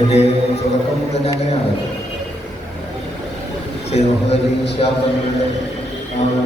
എന്റെ തുടക്കം തന്നെ അങ്ങനെയാണ്. ശ്രീ മുഹമ്മദ് അലി ഷാബിന്റെ ആ ഒരു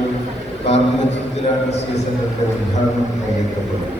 കാർമ്മികത്തിലാണ് ശ്രീ സെന്ററിന്റെ ഉദ്ഘാടനം നിർവഹിക്കപ്പെടുന്നത്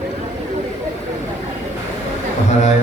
മഹാനായ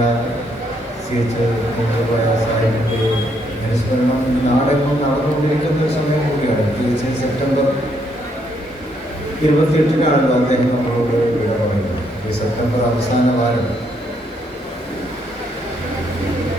സി എച്ച് സാഹിബിന്റെ അനുസ്മരണം നാടകം നടന്നുകൊണ്ടിരിക്കുന്ന ഒരു സമയം കൂടിയാണ്. പ്രത്യേകിച്ച് സെപ്റ്റംബർ ഇരുപത്തിയെട്ടിനാണ് അദ്ദേഹം നമ്മളോട് വിട പറയുന്നത്. സെപ്റ്റംബർ അവസാന വാരം.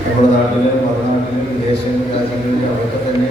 നമ്മുടെ നാട്ടിലും മറുനാട്ടിലും വിദേശ രാജ്യങ്ങളിലും അവിടെയൊക്കെ തന്നെ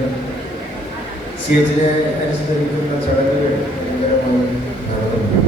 സി എച്ചിനെ അനുസരിക്കുന്ന ചടങ്ങുകൾ ഭയങ്കരമായി നടത്തുന്നു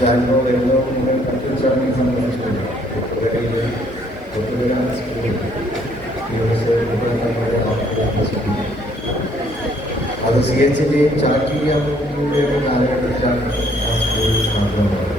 ഞാനിപ്പോൾ എന്തോ മുതൽ മറ്റൊരു ചടങ്ങിൽ സംബന്ധിച്ചിട്ടുണ്ട്? കൊട്ടുകര സ്കൂളിൽ അത് സി എച്ചിന്റെയും ചാക്കിയാമ്പൂരിന്റെയും കാലഘട്ടത്തിലാണ് ആ സ്കൂളിൽ സ്ഥാപനമായത്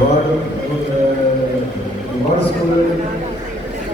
और మనసులు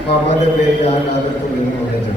మా మదర్ పేరు ఆనాలకు ఉండదు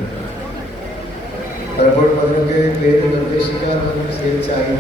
ప్రభుత్వ పదవికి పేరు నిర్దేశించా మనం సేల్ చేయాలి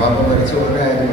పాప మంచి ఉన్నాయని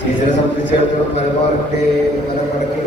సీజన్ సంబంధించినప్పుడు పరిపాలన అంటే మన మనకి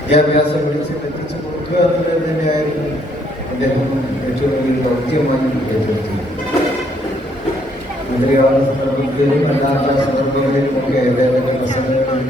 విద్యాభ్యాసం గురించి తగ్గించుకుంటూ అందులో ఆయన ఉద్యోగం ఉద్యోగం ఉద్యమాన్ని చేస్తుంది തന്നെയായിരുന്നു അദ്ദേഹം സന്ദർഭത്തിലും അല്ലാത്ത സന്ദർഭങ്ങളിലും ഒക്കെ പ്രസംഗങ്ങളിൽ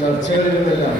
ചർച്ചകളിലുമെല്ലാം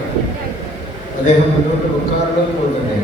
മുന്നോട്ട് വെക്കാറുള്ളപ്പോൾ തന്നെ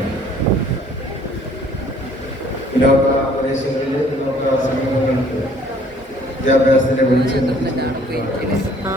ലോക പ്രദേശങ്ങളിൽ പിന്നോക്ക സമൂഹങ്ങൾക്ക് വിദ്യാഭ്യാസത്തിന്റെ വെളിച്ചം ആ.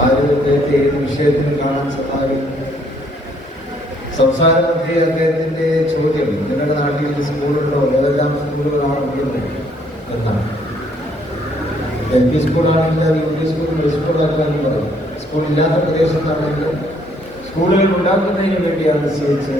ആരും അദ്ദേഹത്തെ ഏത് വിഷയത്തിനും കാണാൻ സഹായിക്കുന്നു സംസാര മധ്യേ അദ്ദേഹത്തിന്റെ ചോദ്യം നിങ്ങളുടെ നാട്ടിൽ സ്കൂളുണ്ടോ ഏതെല്ലാം സ്കൂളുകളാണ് ഉള്ളത് എന്നാണ് എൽ പി സ്കൂളാണെങ്കിൽ അത് യു പി സ്കൂൾ ഹൈ സ്കൂളാക്കാന്ന് പറയും സ്കൂളില്ലാത്ത പ്രദേശത്താണെങ്കിലും സ്കൂളുകൾ ഉണ്ടാക്കുന്നതിന് വേണ്ടിയാണ് നിശ്ചയിച്ച്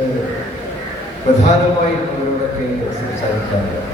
പ്രധാനമായും അവരോടൊക്കെ സംസാരിക്കാറുള്ളത്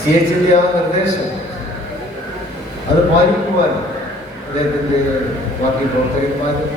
സി എച്ചിന്റെ ആ നിർദ്ദേശം അത് പാലിക്കുവാൻ അദ്ദേഹത്തിന്റെ പാർട്ടി പ്രവർത്തകന്മാരും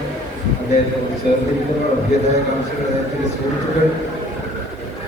അദ്ദേഹത്തോട് ചേർന്നിരിക്കുന്നവർ അഭ്യർത്ഥന കൗൺസിലർ അദ്ദേഹത്തിന്റെ സുഹൃത്തുക്കൾ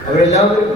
അവരെല്ലാവരും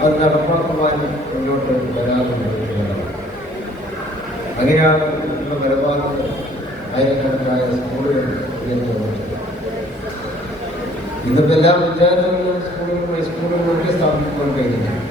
അത് നടപ്പാക്കുവാൻ മുന്നോട്ട് വരാമെന്നുള്ളതാണ് അങ്ങനെയാണ് ഇന്ന് മലബാറിൽ ആയിരക്കണക്കായ സ്കൂളുകൾ ഉയർന്നു വന്നിട്ടുള്ളത് ഇന്നിപ്പോൾ എല്ലാ പഞ്ചായത്തുകളിലും സ്കൂളുകളും ഹൈസ്കൂളുകളും ഒക്കെ സ്ഥാപിക്കുവാൻ കഴിഞ്ഞിട്ടുണ്ട്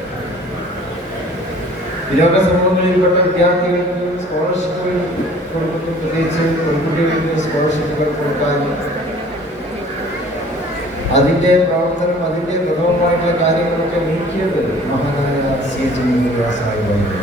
വിനോദ സമൂഹങ്ങളിൽപ്പെട്ട വിദ്യാർത്ഥികൾക്ക് സ്കോളർഷിപ്പുകൾ കൊടുക്കുന്നു പ്രത്യേകിച്ച് പെൺകുട്ടികൾക്ക് സ്കോളർഷിപ്പുകൾ കൊടുക്കാനും അതിന്റെ പ്രവർത്തനം അതിന്റെ പ്രഥമമായിട്ടുള്ള കാര്യങ്ങളൊക്കെ നീക്കിയത് മഹാനായ സി എച്ച് സാഹിബായിരുന്നു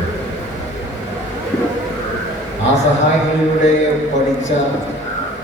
ആ സഹായങ്ങളിലൂടെ പഠിച്ച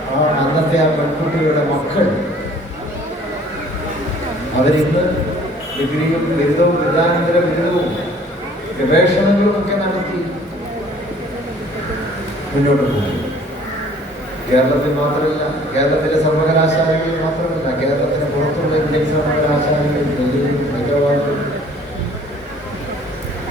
ആ അന്നത്തെ ആ പെൺകുട്ടികളുടെ മക്കൾ അവരിന്ന് ഡിഗ്രിയും ബിരുദവും ബിരുദാനന്തര ബിരുദവും ഗവേഷണങ്ങളും ഒക്കെ നടത്തി. മുന്നോട്ട് പോകുന്നത് കേരളത്തിൽ മാത്രമല്ല കേരളത്തിലെ സർവകലാശാലകളിൽ മാത്രമല്ല കേരളത്തിന് പുറത്തുള്ള ഇന്ത്യൻ സർവകലാശാലകളിൽ ഡൽഹിയിൽ ഹൈദരാബാദിൽ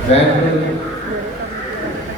ബാംഗ്ലൂരിൽ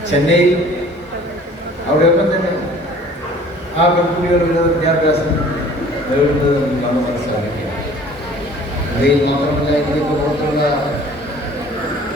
ചെന്നൈയിൽ അവിടെയൊക്കെ തന്നെ ആ പെൺകുട്ടികൾ ഉന്നത വിദ്യാഭ്യാസം നേടുന്നത് നമുക്കാണ് മനസ്സിലാക്കുക ഇന്ത്യയിൽ മാത്രമല്ല ഇന്ത്യയ്ക്ക് പുറത്തുള്ള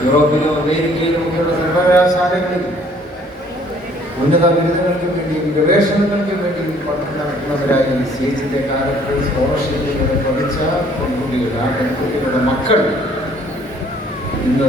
യൂറോപ്പിലും അമേരിക്കയിലും ഒക്കെയുള്ള സർവകലാശാലകളിൽ ഉന്നത ബിരുദങ്ങൾക്ക് വേണ്ടിയും ഗവേഷണങ്ങൾക്കും വേണ്ടിയും പഠനം നടത്തുന്നവരായി സി എച്ചിന്റെ കാലത്ത് സ്കോളർഷിപ്പിലൂടെ പഠിച്ച പെൺകുട്ടികൾ ആ പെൺകുട്ടികളുടെ മക്കൾ ഇന്ന്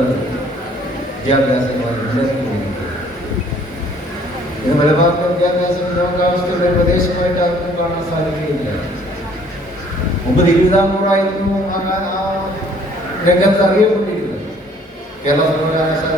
വിദ്യാഭ്യാസമായി നിലനിൽക്കുന്നുണ്ട് ഇത് മലബാറിന്റെ വിദ്യാഭ്യാസം ലോകാവസ്ഥയുടെ പ്രദേശമായിട്ട് ആർക്കും കാണാൻ സാധിക്കുകയില്ല. മുമ്പ് തിരുവിതാംകൂറായിരുന്നു ആ രംഗത്ത് അറിയപ്പെട്ടിരുന്നത്. കേരള സർവകലാശാല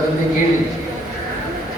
അതിന്റെ കീഴിൽ.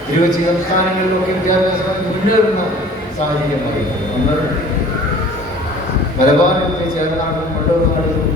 ഇരുപത്തി സംസ്ഥാനങ്ങളിലൊക്കെ വിദ്യാഭ്യാസം മുന്നേറുന്ന സാഹചര്യമായിരുന്നു നമ്മൾ മലബാറിലത്തെ ചേർന്നാടും മണ്ടൂർനാടും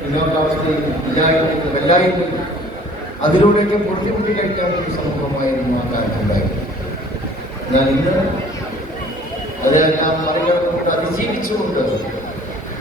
പിന്നോക്കാവസ്ഥയും ഇല്ലായ്മയും എല്ലായ്മയും അതിലൂടെയൊക്കെ പൊട്ടിമുട്ടി കഴിക്കാത്ത ഒരു സമൂഹമായിരുന്നു ആ കാലത്തുണ്ടായിരുന്നു എന്നാൽ ഇന്ന് അതെല്ലാം മറികടന്നുകൊണ്ട് അതിജീവിച്ചുകൊണ്ട്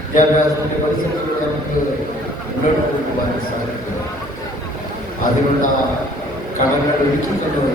വിദ്യാഭ്യാസത്തിന്റെ പരിസരത്തിലൂടെ നമുക്ക് മുന്നോട്ട് കൊണ്ടുപോകാൻ സാധിക്കുന്നു. അതിനുള്ള കടങ്ങൾ ഒരുക്കി തന്നത്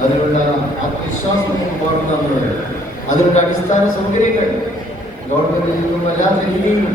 അതിനുള്ള ആത്മവിശ്വാസം നമുക്ക് പകർന്നു തന്നത് അതിനുള്ള അടിസ്ഥാന സൗകര്യങ്ങൾ ഗവൺമെന്റിൽ നിന്നും അല്ലാത്ത രീതിയിലും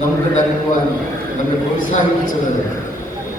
നമുക്ക് നൽകുവാൻ നമ്മെ പ്രോത്സാഹിപ്പിച്ചത്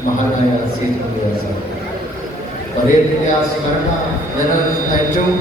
മഹാനായ സീറ്റ് അദ്ദേഹത്തിന്റെ ആ സ്മരണ നിലനിർത്തുന്ന ഏറ്റവും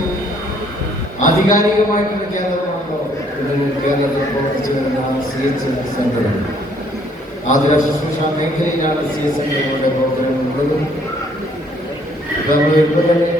ആധികാരികമായിട്ടുള്ള കേന്ദ്രമാണല്ലോ ഇന്ന് കേരളത്തിൽ പ്രവർത്തിച്ചു വരുന്ന സി. എച്ച്. സെന്റർ ആദിവാസി ശുശ്രൂഷ മേഖലയിലാണ് സി. എസ് സെന്ററുകളുടെ പ്രവർത്തനങ്ങളുള്ളതും ഇപ്പോൾ തന്നെ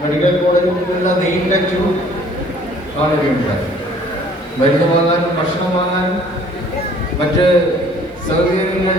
മെഡിക്കൽ കോളേജിൽ നിന്നുള്ള നീണ്ട ക്യൂ കാണുകയുണ്ടായി മരുന്ന് വാങ്ങാനും ഭക്ഷണം വാങ്ങാനും മറ്റ് സൗകര്യങ്ങൾ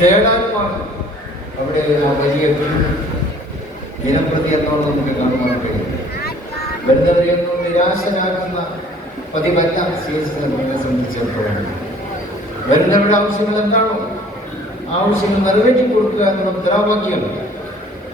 തേടാനുമാണ് അവിടെ ആ വലിയ ദിനപ്രതി എന്നോണം നമുക്ക് കാണുവാൻ കഴിയും. വരുന്നവരെയൊന്നും നിരാശരാക്കുന്ന പതിവല്ല സി എസ് സെന്ററിനെ സംബന്ധിച്ചിടത്തോളം. വരുന്നവരുടെ ആവശ്യങ്ങൾ എന്താണോ ആവശ്യങ്ങൾ നിറവേറ്റി കൊടുക്കുക എന്നുള്ള മുദ്രാവാക്യം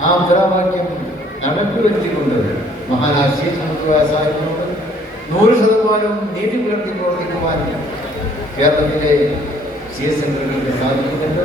ആ മുദ്രാവാക്യം നടപ്പിലെത്തിക്കൊണ്ട് മഹാരാഷ്ട്രീയ സാഹിബിനോട് നൂറ് ശതമാനവും നീതി പുലർത്തി പ്രവർത്തിക്കുവാൻ കേരളത്തിലെ സി എസ് സെന്ററുകൾക്ക് സാധിക്കുന്നുണ്ട്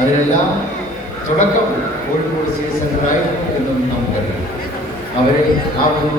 അതിനെല്ലാം തുടക്കം കോഴിക്കോട് സി എസ് സെന്ററായിരുന്നു എന്നും നമുക്കറിയാം അവരെ ആ ഒരു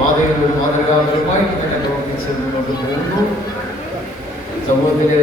പാതയിലൂടെ മാതൃകാപരമായിട്ട് തന്നെ പ്രവർത്തിച്ച് മുന്നോട്ട് പോകുന്നു. സമൂഹത്തിലെ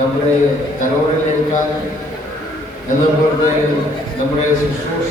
നമ്മുടെ തലമുറയിലേക്കാൻ എന്നതുപോലെ തന്നെ നമ്മുടെ ശുശ്രൂഷ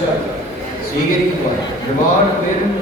സ്വീകരിക്കുവാൻ ഒരുപാട് പേരുണ്ട്.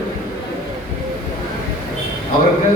അവർക്ക്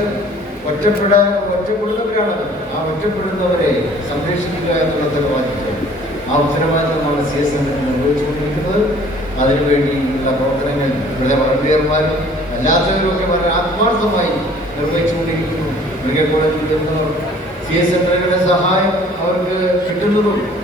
ഒറ്റപ്പെടാൻ ഒറ്റപ്പെടുന്നവരാണ് ആ ഒറ്റപ്പെടുന്നവരെ സംരക്ഷിക്കുക എന്നുള്ള ഉത്തരവാദിത്വം ആ ഉത്തരവാദിത്വമാണ് സി എസ് എം നിർവഹിച്ചുകൊണ്ടിരിക്കുന്നത് അതിനുവേണ്ടിയുള്ള പ്രവർത്തനങ്ങൾ ഇവിടെ വളണ്ടിയർമാരും അല്ലാത്തവരുമൊക്കെ വളരെ ആത്മാർത്ഥമായി നിർവഹിച്ചുകൊണ്ടിരിക്കുന്നു. മൃഗക്കോളേജിൽ കോളേജിൽ നിന്നവർ സി എസ് എന്റെ സഹായം കിട്ടുന്നതും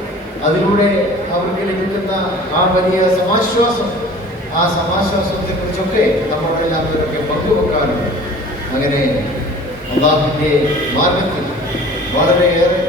അതിലൂടെ അവർക്ക് ലഭിക്കുന്ന ആ വലിയ സമാശ്വാസം ആ സമാശ്വാസത്തെ കുറിച്ചൊക്കെ നമ്മളെല്ലാവരൊക്കെ പങ്കുവെക്കാറുണ്ട്. അങ്ങനെ അള്ളാഹുവിന്റെ മാർഗത്തിൽ വളരെയേറെ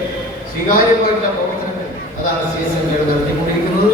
സ്വീകാര്യമായിട്ടുള്ള പ്രവർത്തനങ്ങൾ അതാണ് സി എസ് എം നടത്തിക്കൊണ്ടിരിക്കുന്നത്.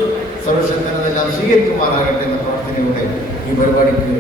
സർവശക്തനെല്ലാം സ്വീകരിക്കുമാറാകട്ടെ എന്ന പ്രാർത്ഥനയോടെ ഈ പരിപാടിക്ക്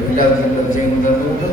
ചെയ്യുന്നു തന്നുകൊണ്ട്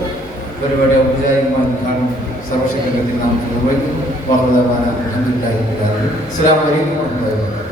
പരിപാടി ഔപചാരികമായി കാണും സർവശക്തത്തിൽ നാമത്തിൽ നിർവഹിക്കുന്നു അലഹദില്ലാഹി അസ്സലാമു അലൈക്കും വറഹ്മത്തുള്ളാഹി